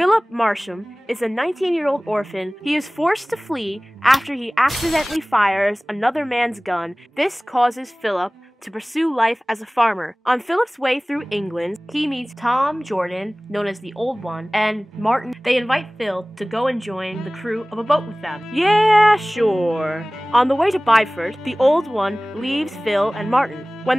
Philip Marsham is a 19 year old orphan. He is forced to flee after he accidentally fires another man's gun. This causes Philip to pursue life as a farmer. On Philip's way through England, he meets Tom Jordan, known as the Old One, and Martin. They invite Phil to go and join the crew of a boat with them. Yeah, sure. On the way to Bideford, the Old One leaves Phil and Martin. When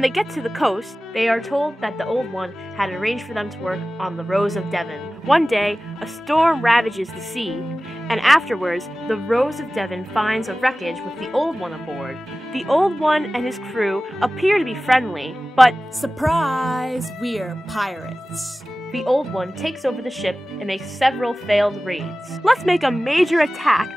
they get to the coast, they are told that the Old One had arranged for them to work on the Rose of Devon. One day, a storm ravages the sea, and afterwards, the Rose of Devon finds a wreckage with the Old One aboard. The Old One and his crew appear to be friendly, but Surprise! We're pirates. the Old One takes over the ship and makes several failed raids. Let's make a major attack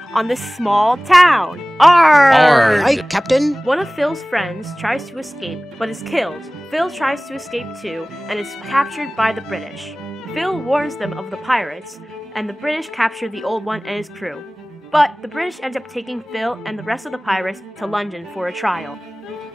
on this small town. Arr! Arr. Aye, Captain. One of Phil's friends tries to escape, but is killed. Phil tries to escape too, and is captured by the British. Phil warns them of the pirates, and the British capture the Old One and his crew. But the British end up taking Phil and the rest of the pirates to London for a trial.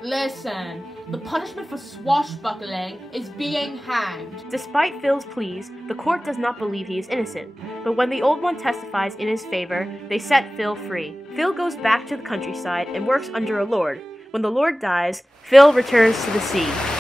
Listen, the punishment for swashbuckling is being hanged. Despite Phil's pleas, the court does not believe he is innocent. But when the Old One testifies in his favor, they set Phil free. Phil goes back to the countryside and works under a lord. When the lord dies, Phil returns to the sea.